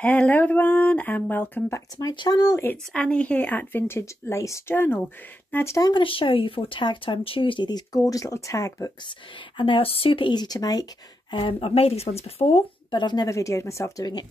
Hello everyone and welcome back to my channel. It's Annie here at Vintage Lace Journal. Now today I'm going to show you for Tag Time Tuesday these gorgeous little tag books and they are super easy to make. Um, I've made these ones before but I've never videoed myself doing it.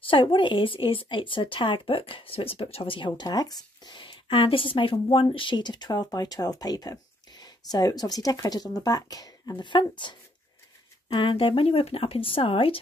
So what it is, is it's a tag book, so it's a book to obviously hold tags and this is made from one sheet of 12 by 12 paper. So it's obviously decorated on the back and the front and then when you open it up inside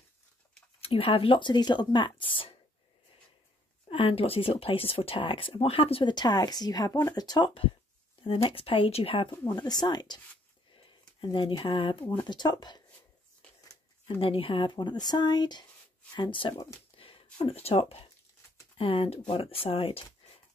you have lots of these little mats and lots of these little places for tags. And what happens with the tags is you have one at the top and the next page you have one at the side. And then you have one at the top and then you have one at the side and so on. One at the top and one at the side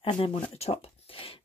and then one at the top.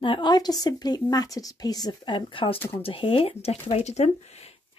Now I've just simply matted pieces of um, cardstock onto here and decorated them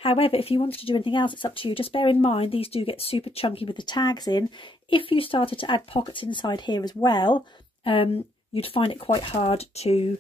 However, if you wanted to do anything else, it's up to you. Just bear in mind, these do get super chunky with the tags in. If you started to add pockets inside here as well, um, you'd find it quite hard to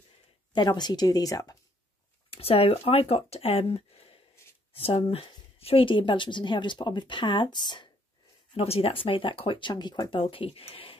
then obviously do these up. So I've got um, some 3D embellishments in here I've just put on with pads. And obviously that's made that quite chunky, quite bulky.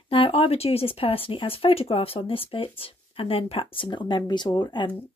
Now I would use this personally as photographs on this bit and then perhaps some little memories or um,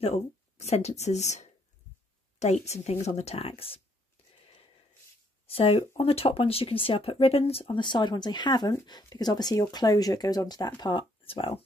little sentences dates and things on the tags. So on the top ones you can see I put ribbons, on the side ones I haven't because obviously your closure goes onto that part as well.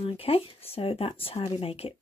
Okay, so that's how we make it.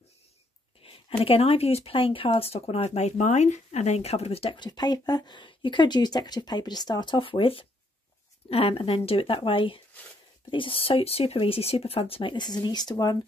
And again, I've used plain cardstock when I've made mine and then covered with decorative paper. You could use decorative paper to start off with um, and then do it that way. But these are so super easy, super fun to make. This is an Easter one,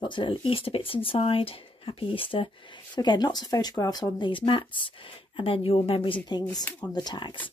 lots of little Easter bits inside. Happy Easter. So again, lots of photographs on these mats and then your memories and things on the tags.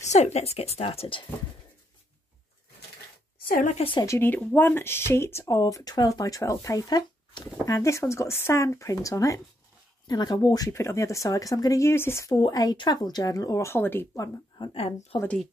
So let's get started. So like I said, you need one sheet of 12 by 12 paper and this one's got sand print on it and like a watery print on the other side because I'm going to use this for a travel journal or a holiday one, um, holiday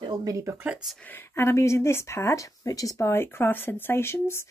little mini booklets and I'm using this pad which is by Craft Sensations.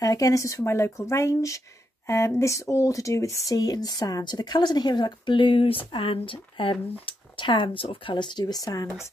Uh, again, this is from my local range um, this is all to do with sea and sand. So the colours in here are like blues and um, tan sort of colours to do with sands.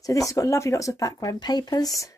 So this has got lovely lots of background papers,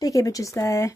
big images there.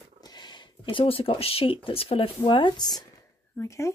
It's also got a sheet that's full of words, okay?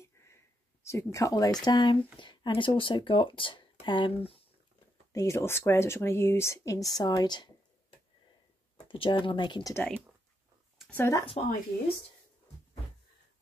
So you can cut all those down. And it's also got um, these little squares which I'm going to use inside the journal I'm making today. So that's what I've used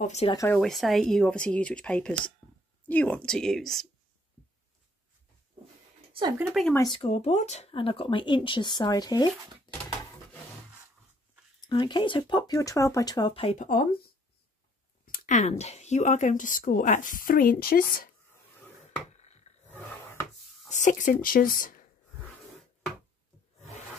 obviously like I always say you obviously use which papers you want to use. So I'm going to bring in my scoreboard and I've got my inches side here. Okay so pop your 12 by 12 paper on and you are going to score at three inches six inches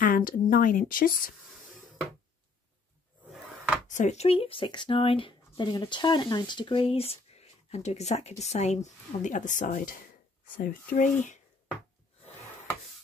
and nine inches. So three six nine then you're going to turn it 90 degrees and do exactly the same on the other side. So three,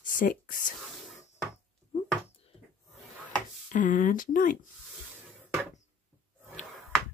six, and nine.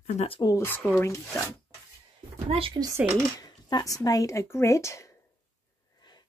And that's all the scoring done. And as you can see, that's made a grid.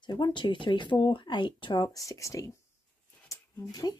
So 1, 2, 3, 4, 8, 12, 16. Okay.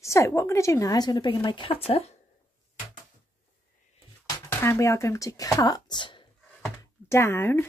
So what I'm going to do now is I'm going to bring in my cutter and we are going to cut down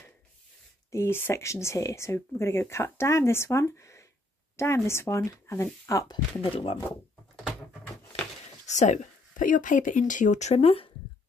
these sections here. So we're going to go cut down this one, down this one, and then up the middle one. So put your paper into your trimmer,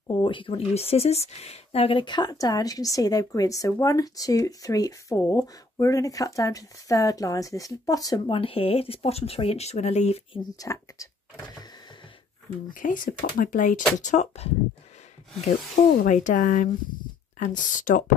or if you want to use scissors. Now we're going to cut down, as you can see, they're grids. So one, two, three, four. We're going to cut down to the third line. So this bottom one here, this bottom three inches, we're going to leave intact. Okay, so pop my blade to the top and go all the way down and stop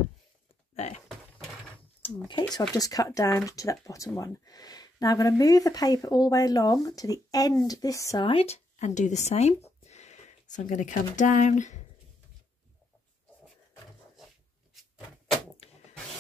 there. Okay, so I've just cut down to that bottom one. Now I'm going to move the paper all the way along to the end this side and do the same. So I'm going to come down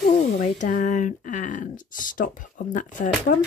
all the way down and stop on that third one.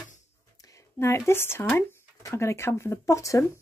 Now this time I'm going to come from the bottom,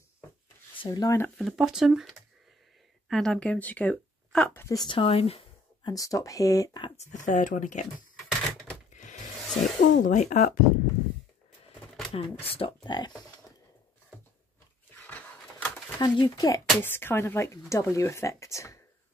so line up from the bottom and I'm going to go up this time and stop here at the third one again. So all the way up and stop there. and you get this kind of like W effect.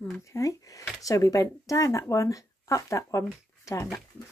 Okay, so we went down that one, up that one, down that one.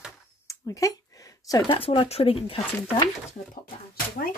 Okay, so that's all our trimming and cutting done. I'm just going to pop that out of the way.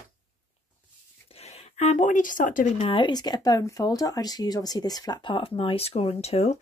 And what we need to start doing now is get a bone folder. I just use obviously this flat part of my scoring tool.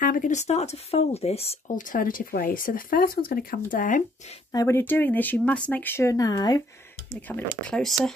And we're going to start to fold this alternative ways. So the first one's going to come down. Now when you're doing this, you must make sure now, let me come a bit closer,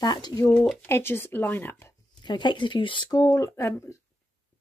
that your edges line up. Okay, because if you score, um,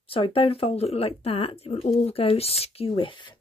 sorry, bone fold it like that, it will all go skew with.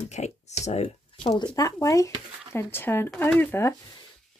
Okay, so fold it that way, then turn over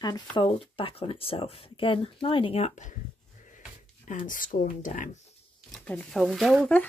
and fold back on itself. Again, lining up and scoring down. Then fold over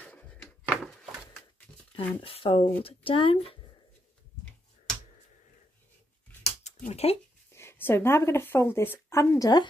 and fold down. Okay, so now we're going to fold this under.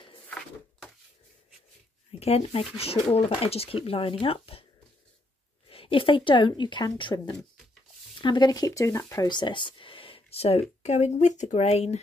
Again, making sure all of our edges keep lining up. If they don't, you can trim them. And we're going to keep doing that process. So going with the grain,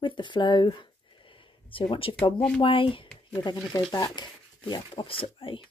with the flow. So once you've gone one way, you're then going to go back the opposite way.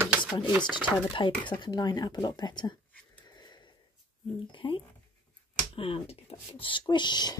I just find it easier to turn the paper because I can line it up a lot better. Okay, and give that a little squish,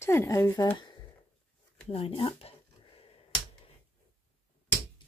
turn it over, line it up.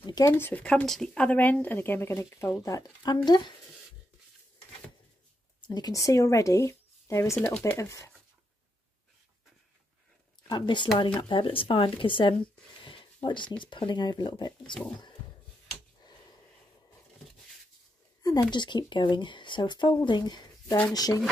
And again, so we've come to the other end, and again we're going to fold that under. And you can see already there is a little bit of uh, mislining up there, but it's fine because um, well, it just needs pulling over a little bit, that's all. And then just keep going. So folding, burnishing,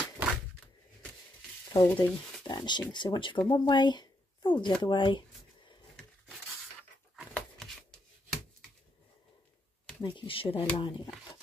folding, burnishing. So once you've gone one way, fold the other way. Making sure they're lining up.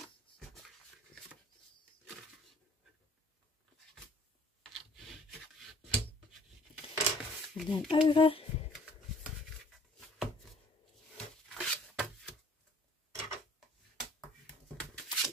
and then over.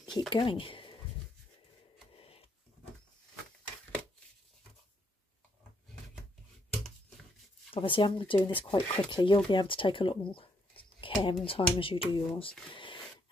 Keep going. Obviously I'm doing this quite quickly. You'll be able to take a lot more care and time as you do yours.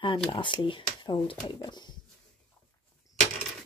And lastly fold over.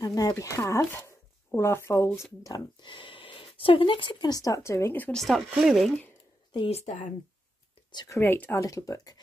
And there we have all our folds done so the next thing we're going to start doing is we're going to start gluing these down to create our little book.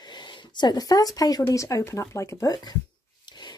So the first page will need to open up like a book.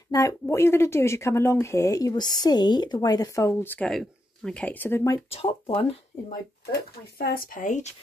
Now what you're going to do as you come along here, you will see the way the folds go. Okay, so then my top one in my book, my first page,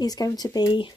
is going to be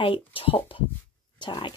a top tag.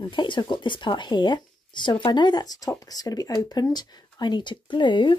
Okay, so I've got this part here. So if I know that's top it's going to be opened, I need to glue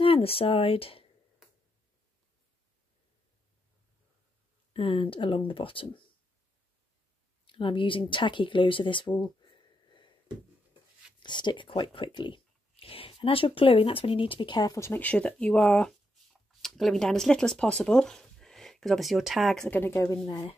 down the side and along the bottom. And I'm using tacky glue so this will stick quite quickly. And as you're gluing, that's when you need to be careful to make sure that you are gluing down as little as possible because obviously your tags are going to go in there.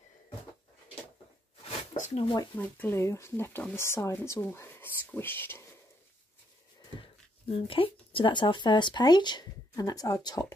I'm just going to wipe my glue, left it on the side, it's all squished. Okay, so that's our first page and that's our top.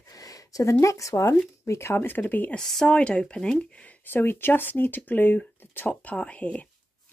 So the next one we come it's going to be a side opening. So we just need to glue the top part here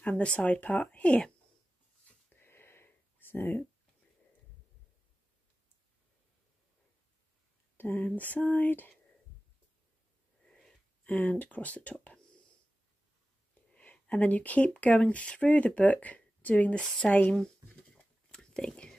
and the side part here. So down the side and across the top. And then you keep going through the book doing the same thing.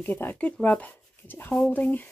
Give that a good rub, get it holding.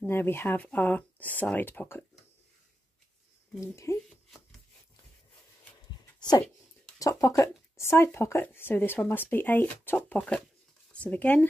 And there we have our side pocket. Okay. So, top pocket, side pocket. So this one must be a top pocket. So again,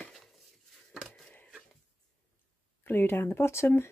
glue down the bottom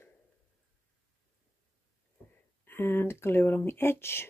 and glue along the edge.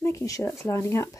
Making sure that's lining up.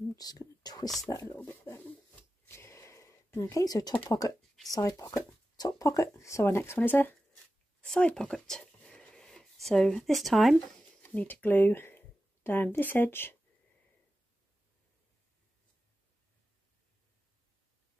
I'm just going to twist that a little bit there. Okay, so top pocket, side pocket, top pocket. So our next one is a side pocket. So this time I need to glue down this edge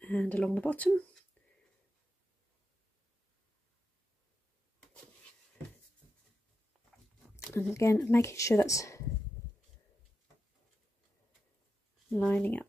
and along the bottom. And again, making sure that's lining up.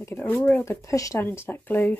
I'll give it a real good push down into that glue.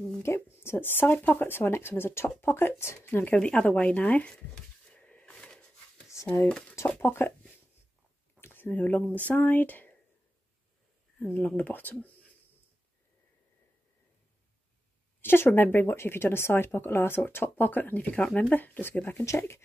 Okay, so it's side pocket, so our next one is a top pocket. And I'm going the other way now. So top pocket, so we go along the side and along the bottom. It's just remembering what if you've done a side pocket last or a top pocket and if you can't remember just go back and check.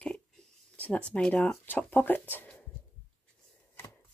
Okay, so that's made our top pocket.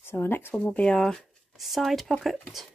So our next one will be our side pocket.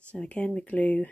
So again we glue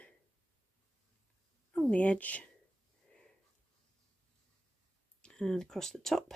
along the edge and across the top.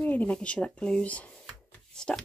Really making sure that glue's stuck.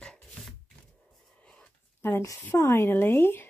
And then finally,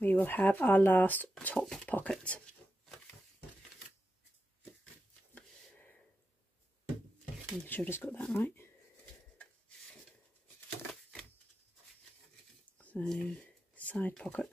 we will have our last top pocket. Make sure I've just got that right. So, side pocket,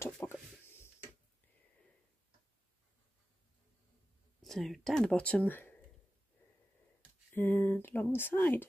top pocket. So, down the bottom, and along the side.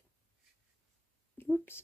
Oops.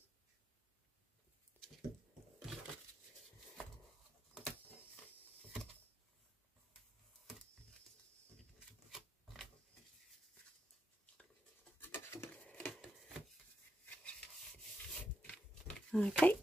Okay,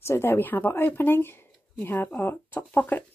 so there we have our opening. We have our top pocket,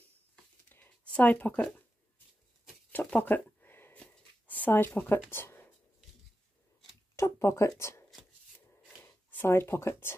side pocket, top pocket, side pocket, top pocket, side pocket,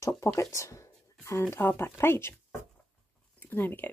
top pocket, and our back page. And there we go.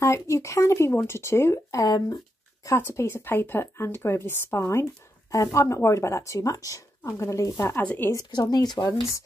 Now you can, if you wanted to, um, cut a piece of paper and go over the spine. Um, I'm not worried about that too much. I'm going to leave that as it is because on these ones,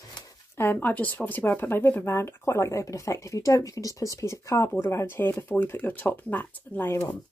um, I just obviously where I put my ribbon around, I quite like the open effect. If you don't, you can just put a piece of cardboard around here before you put your top mat and layer on.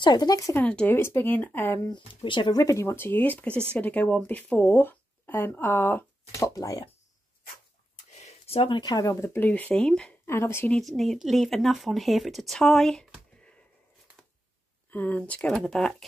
So the next thing I'm going to do is bring in um, whichever ribbon you want to use because this is going to go on before um, our top layer. So I'm going to carry on with the blue theme and obviously you need to leave enough on here for it to tie and to go around the back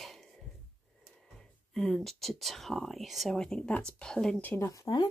and to tie. So I think that's plenty enough there.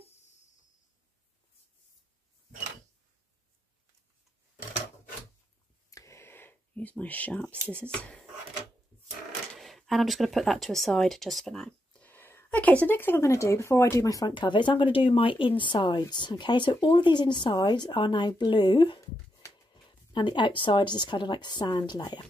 Use my sharp scissors and I'm just going to put that to a side just for now. Okay, so next thing I'm going to do before I do my front cover is I'm going to do my insides. Okay, so all of these insides are now blue and the outside is just kind of like sand layer.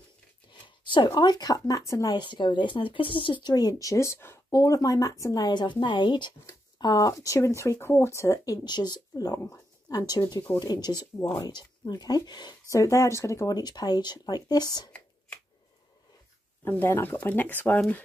So I've cut mats and layers to go with this. Now because this is three inches, all of my mats and layers I've made are two and three quarter inches long and two and three quarter inches wide. Okay, so they are just going to go on each page like this and then I've got my next one.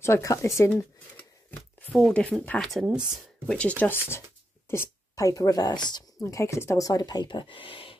So I've cut this in four different patterns which is just this paper reversed okay because it's double-sided paper.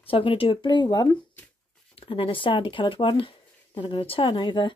So I'm going to do a blue one and then a sandy coloured one. Then I'm going to turn over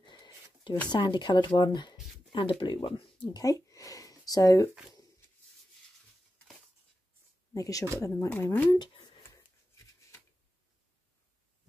do a sandy coloured one and a blue one okay? So making sure I've got them the right way around.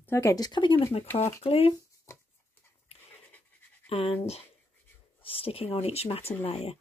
So again just coming in with my craft glue and sticking on each mat and layer.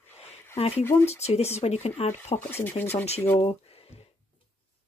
Now if you wanted to, this is when you can add pockets and things onto your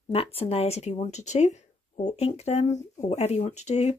mats and layers if you wanted to, or ink them, or whatever you want to do.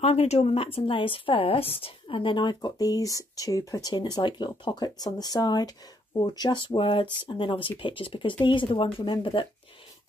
I'm going to do all my mats and layers first, and then I've got these to put in as like little pockets on the side, or just words, and then obviously pictures, because these are the ones, remember, that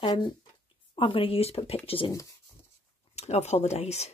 um, I'm going to use to put pictures in of holidays.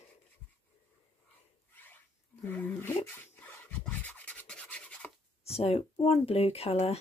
So one blue colour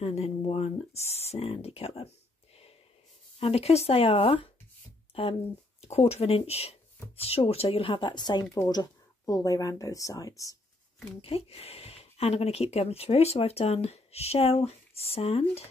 and then one sandy colour. And because they are um, quarter of an inch shorter, you'll have that same border all the way around both sides. Okay, and I'm going to keep going through. So I've done shell, sand.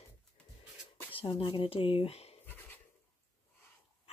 So I'm now going to do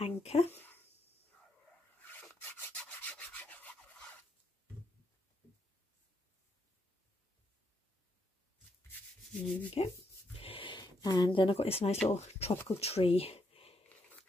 anchor. There we go. And then I've got this nice little tropical tree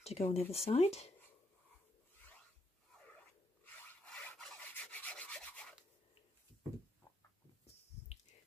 to go on the other side.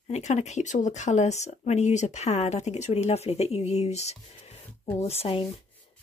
And it kind of keeps all the colours, when you use a pad, I think it's really lovely that you use all the same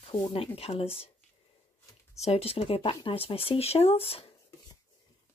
coordinating colours. So just going to go back now to my seashells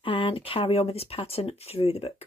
and carry on with this pattern through the book.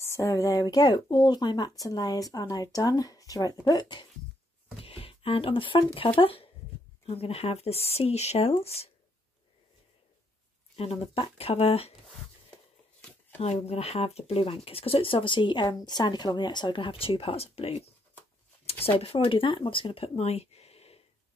So there we go, all my mats and layers are now done throughout the book. And on the front cover, I'm going to have the seashells. And on the back cover, I'm going to have the blue anchors. Because it's obviously um, sandy colour on the outside, I'm going to have two parts of blue. So before I do that, I'm just going to put my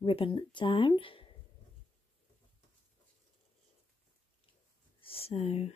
ribbon down. So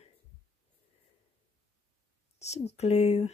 some glue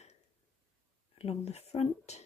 along the front.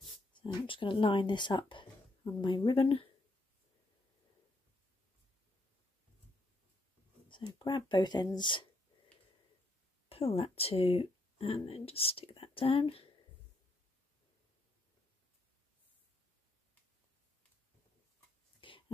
So I'm just going to line this up on my ribbon. So grab both ends, pull that to, and then just stick that down.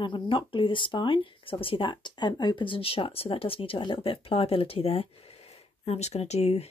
And I'm going to not glue the spine because obviously that um, opens and shuts so that does need a little bit of pliability there. And I'm just going to do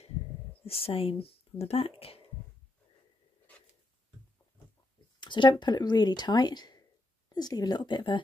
the same on the back. So don't pull it really tight, just leave a little bit of a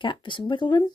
gap for some wiggle room.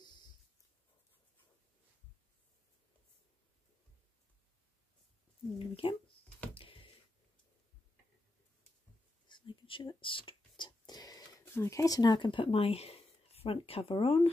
There we go. Just making sure that's straight. Okay, so now I can put my front cover on.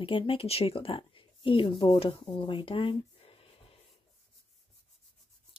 again, making sure you've got that even border all the way down.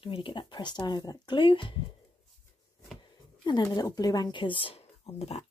Really get that pressed down over that glue. And then the little blue anchors on the back.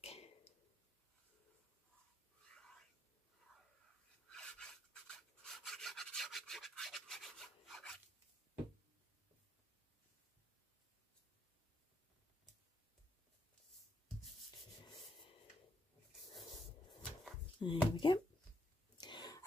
There we go.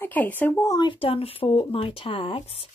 Okay, so what I've done for my tags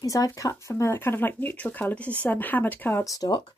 is I've cut from a kind of like neutral colour. This is um, hammered cardstock.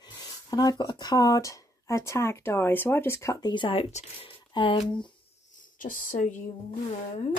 And I've got a card, a tag die. So I've just cut these out. Um, just so you know.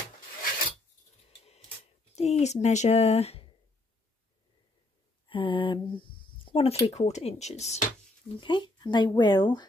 These measure um, one and three quarter inches. Okay, and they will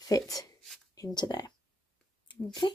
fit into there. Okay,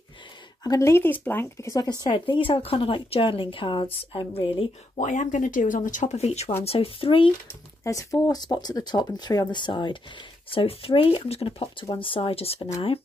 I'm going to leave these blank because like I said, these are kind of like journaling cards um, really. What I am going to do is on the top of each one, so three, there's four spots at the top and three on the side. So three, I'm just going to pop to one side just for now.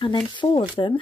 And then four of them,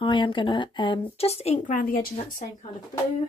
I am going to um, just ink around the edge in that same kind of blue.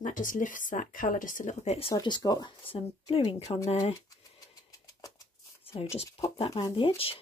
And that just lifts that colour just a little bit. So I've just got some blue ink on there. So just pop that around the edge.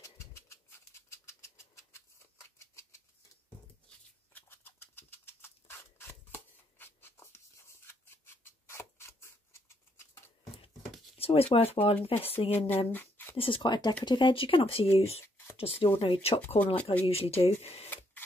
It's always worthwhile investing in um, this is quite a decorative edge. You can obviously use just the ordinary chop corner like I usually do.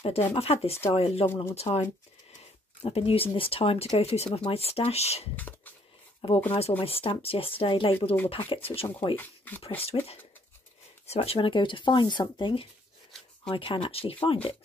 But um, I've had this die a long, long time. I've been using this time to go through some of my stash. I've organised all my stamps yesterday, labelled all the packets, which I'm quite impressed with. So actually when I go to find something, I can actually find it.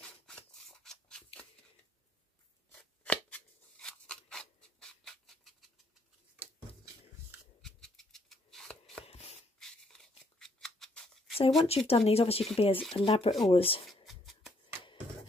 So once you've done these, obviously you can be as elaborate or as...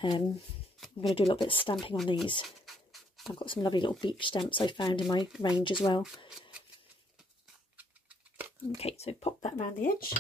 Um, I'm going to do a little bit of stamping on these. I've got some lovely little beach stamps I found in my range as well. Okay, so pop that around the edge.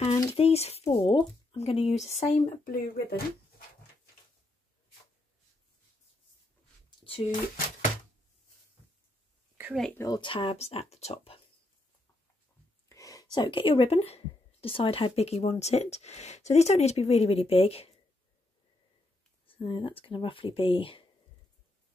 And these four, I'm going to use the same blue ribbon to create little tabs at the top. So get your ribbon, decide how big you want it. So these don't need to be really, really big. So that's going to roughly be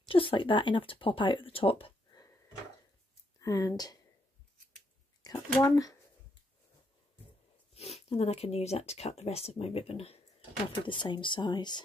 just like that, enough to pop out at the top. And cut one and then I can use that to cut the rest of my ribbon roughly the same size.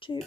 Two.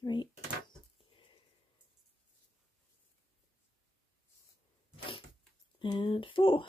Three. And four.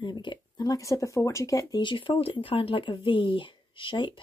There we go. And like I said before, once you get these, you fold it in kind of like a V shape.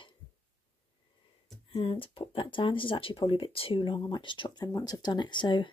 And pop that down. This is actually probably a bit too long. I might just chop them once I've done it. So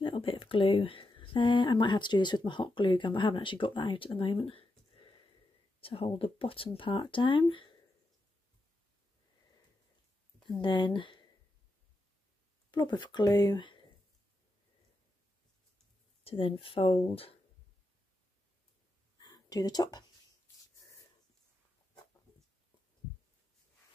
a little bit of glue there. I might have to do this with my hot glue gun, but I haven't actually got that out at the moment. To hold the bottom part down. And then a blob of glue to then fold do the top.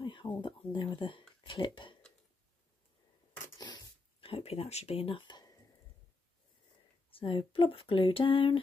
I hold it on there with a clip, hopefully that should be enough. So blob of glue down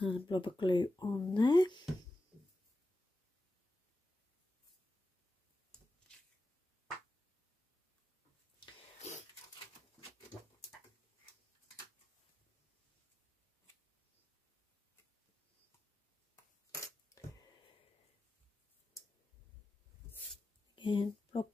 and blob of glue on there. again. blob.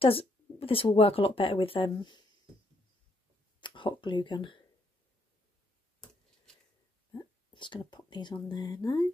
Does this will work a lot better with um hot glue gun. But I'm just going to pop these on there now.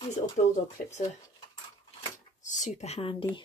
These little bulldog clips are super handy.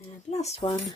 And last one.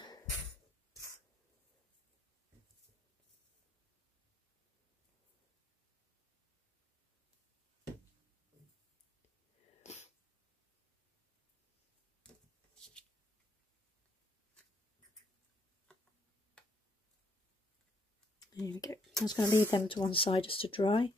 We go. I'm just going to leave them to one side just to dry.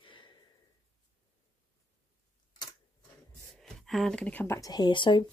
And I'm going to come back to here. So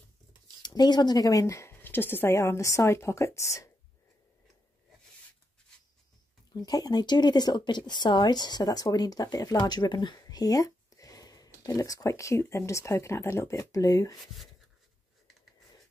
these ones are going to go in just as they are on the side pockets. Okay, and they do leave this little bit at the side, so that's why we need that bit of larger ribbon here. But it looks quite cute, them just poking out that little bit of blue.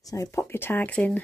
So pop your tags in.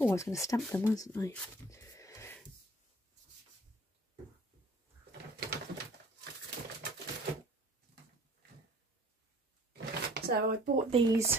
Oh, I was going to stamp them, wasn't I? So I bought these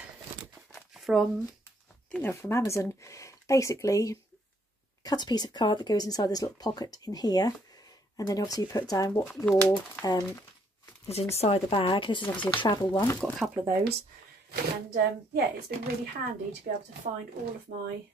from, I think they're from Amazon. Basically, cut a piece of card that goes inside this little pocket in here. And then obviously you put down what your um, is inside the bag. This is obviously a travel one. I've got a couple of those. And um, yeah, it's been really handy to be able to find all of my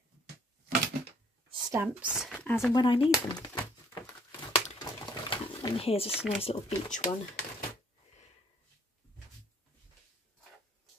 stamps as and when I need them. And here's a nice little beach one.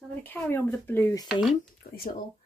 So I'm going to carry on with the blue theme. Got these little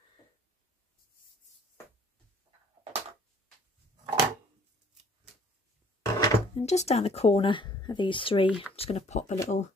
and just down the corner of these three I'm just going to pop a little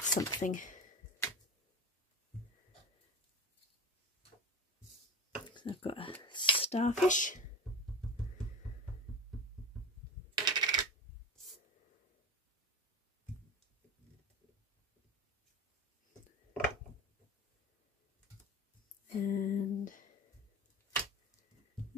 something So I've got a starfish. And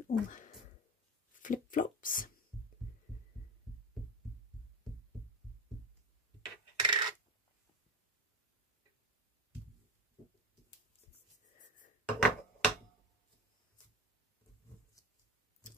little flip flops.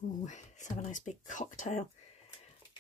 Oh, let's have a nice big cocktail.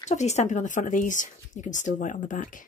It's obviously stamping on the front of these. You can still write on the back.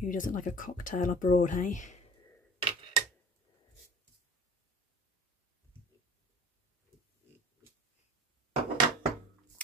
Who doesn't like a cocktail abroad, hey?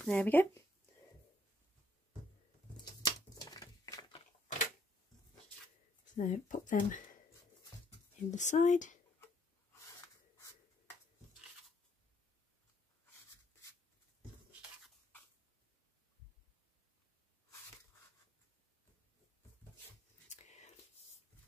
There we go. So pop them in the side.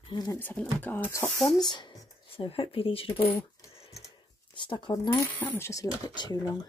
And then let's have a look at our top ones. So hopefully these should have all stuck on now. That was just a little bit too long.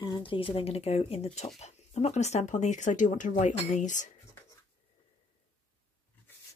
And these are then going to go in the top. I'm not going to stamp on these because I do want to write on these.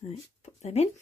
So put them in.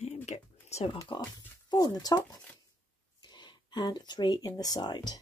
There we go. So I've got four in the top and three in the side.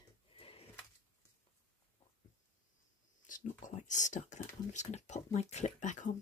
It's not quite stuck that one. I'm just going to pop my clip back on.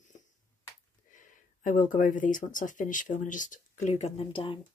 I will go over these once I've finished filming and just glue gun them down.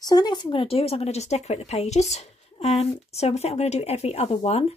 So the next thing I'm going to do is I'm going to just decorate the pages. Um, so I think I'm going to do every other one.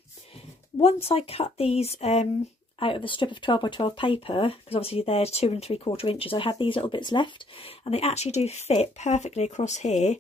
Once I cut these um, out of a strip of 12 by 12 paper, because obviously they're two and three quarter inches, I have these little bits left, and they actually do fit perfectly across here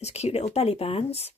as cute little belly bands.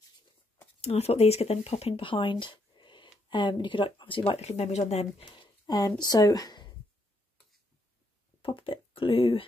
And I thought these could then pop in behind, um, and you could obviously write little memories on them. Um, so pop a bit of glue,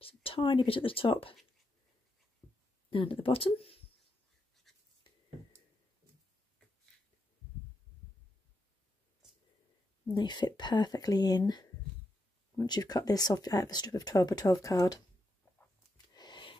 just a tiny bit at the top and at the bottom. And they fit perfectly in once you've cut this off out of a strip of 12 by 12 card.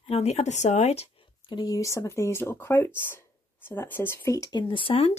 And on the other side, I'm going to use some of these little quotes. So that says feet in the sand.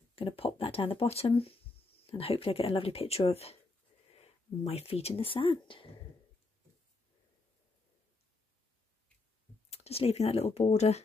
I'm going to pop that down the bottom and hopefully I get a lovely picture of my feet in the sand. Just leaving that little border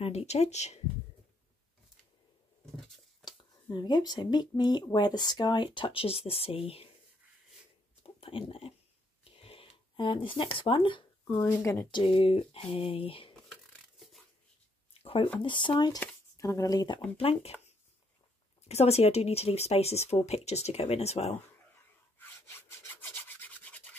around each edge. There we go. So meet me where the sky touches the sea. Put that in there. Um, this next one, I'm going to do a quote on this side, and I'm going to leave that one blank because obviously I do need to leave spaces for pictures to go in as well.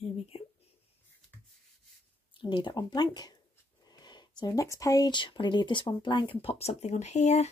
Here we go. I'll leave that one blank. So next page, probably leave this one blank and pop something on here.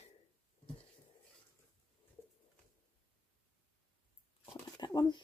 Quite like that one.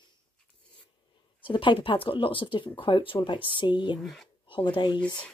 So the paper pad's got lots of different quotes all about sea and holidays.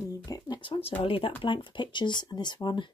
Okay, next one. So I'll leave that blank for pictures and this one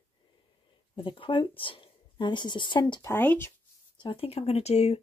with a quote. Now this is a centre page, so I think I'm going to do,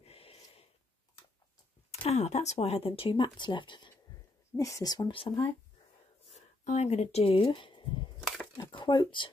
ah, that's why I had them two maps left. Missed this one somehow. I'm going to do a quote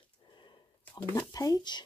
on that page.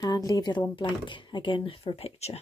And leave the other one blank again for a picture.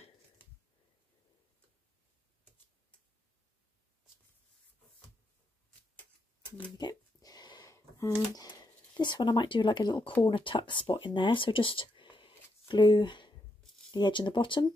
There we go. And this one I might do like a little corner tuck spot in there. So just glue the edge and the bottom.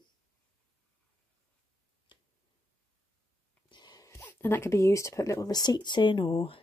And that could be used to put little receipts in or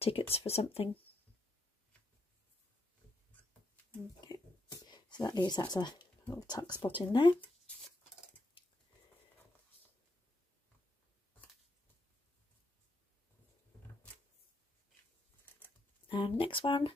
tickets for something. Okay, so that leaves that as a little tuck spot in there. And next one, I'm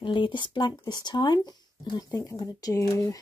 going to leave this blank this time, and I think I'm going to do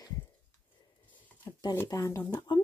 a belly band on that one.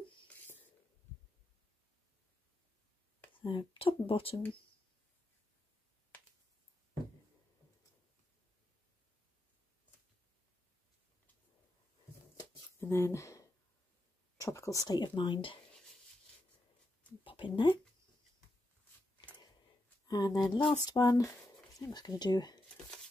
So top and bottom. And then tropical state of mind. Pop in there. And then last one, I think I was going to do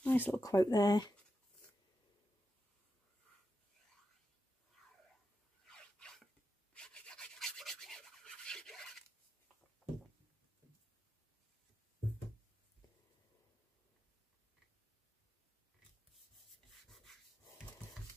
nice little quote there.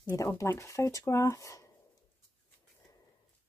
Need that one blank for photograph.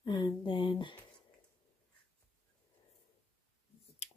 And then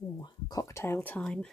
ooh, cocktail time.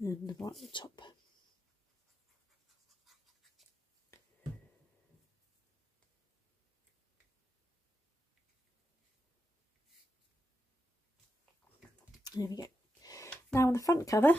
And the the top. There we go. Now on the front cover,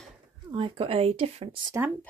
I've got a different stamp.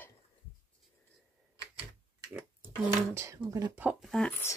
And I'm going to pop that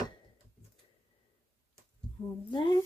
on there.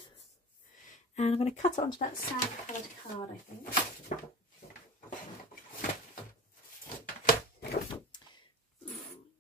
And I'm going to cut it onto that sand coloured card, I think.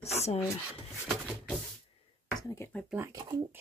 So, I'm going to get my black ink.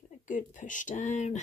Get a good push down.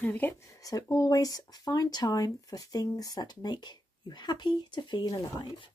There we go. So always find time for things that make you happy to feel alive.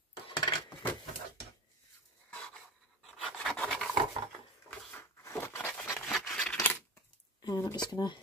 And I'm just going to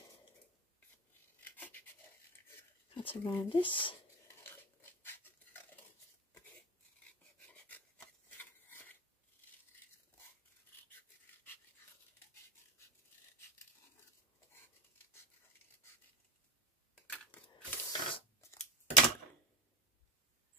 cut around this.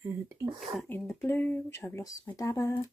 And ink that in the blue, which I've lost my dabber.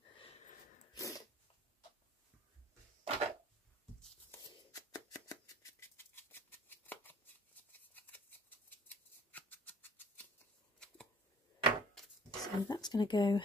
So that's going to go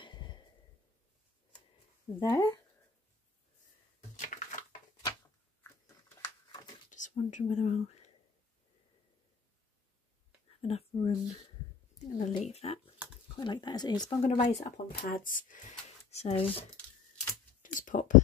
there. Just wondering whether I'll have enough room. I'm going to leave that quite like that as it. Is but I'm going to raise it up on pads. So just pop a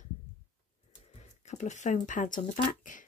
couple of foam pads on the back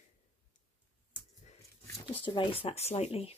just to raise that slightly.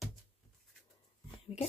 There we go.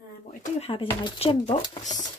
And what I do have is in my gem box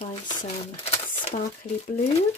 find some sparkly blue.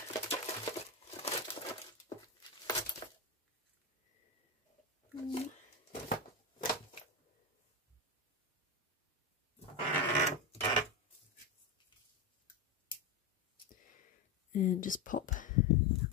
And just pop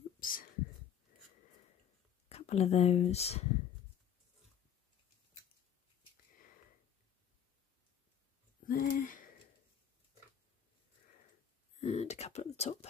oops, a couple of those there and a couple at the top.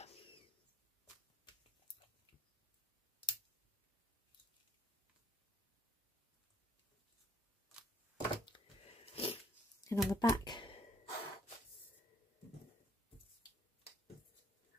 And on the back,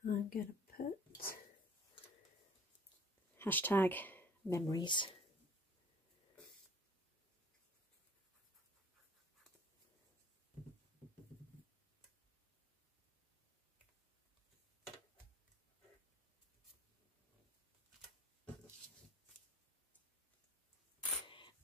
I'm going to put hashtag memories.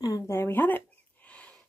And there we have it.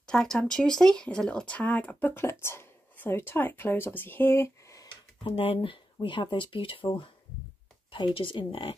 Tag Time Tuesday is a little tag, a booklet. So tie it close obviously here. And then we have those beautiful pages in there.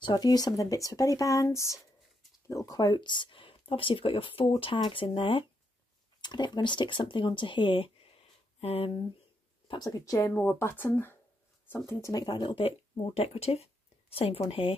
So I've used some of them bits for belly bands, little quotes. Obviously you've got your four tags in there. I think I'm going to stick something onto here. Um, perhaps like a gem or a button. Something to make that a little bit more decorative. Same for on here.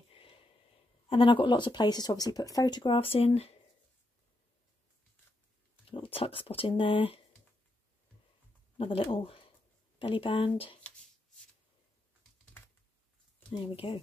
And then I've got lots of places to obviously put photographs in A little tuck spot in there another little belly band there we go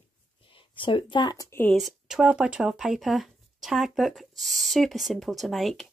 so that is 12 by 12 paper tag book super simple to make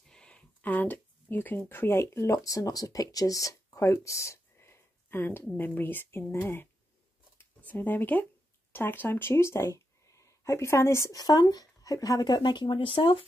and you can create lots and lots of pictures quotes and memories in there. So there we go. Tag time tuesday. Hope you found this fun. Hope you'll have a go at making one yourself.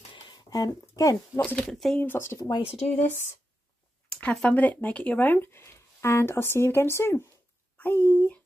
Um, again, lots of different themes, lots of different ways to do this. Have fun with it, make it your own, and I'll see you again soon. Bye!